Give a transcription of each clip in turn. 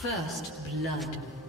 First blood.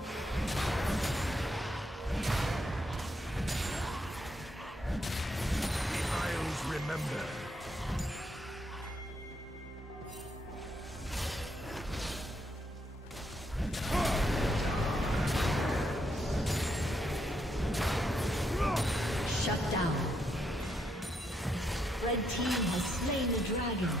Dragon.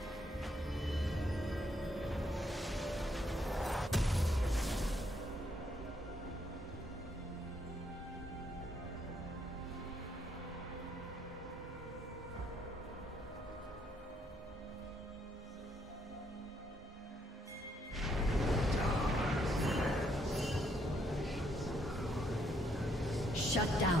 Shut down.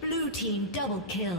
Blue team double kill.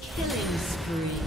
Killing spree.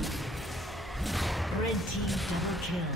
Red team double kill.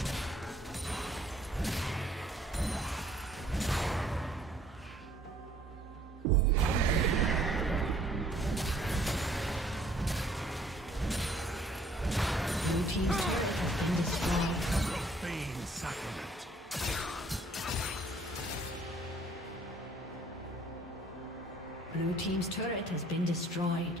Destroyed.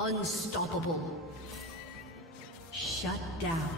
Unstoppable. Shut down.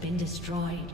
been destroyed.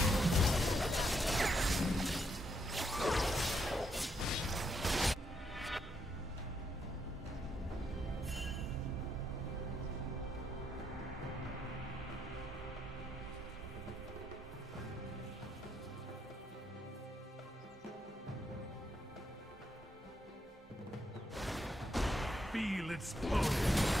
feel its pull.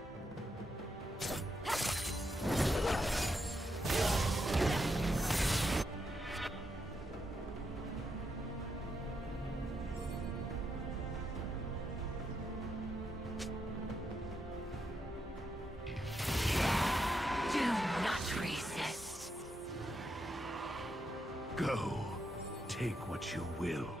What you will.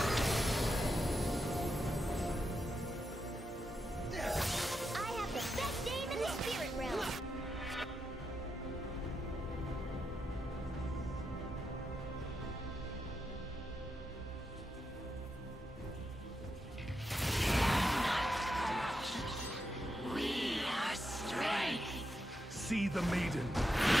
See the maiden.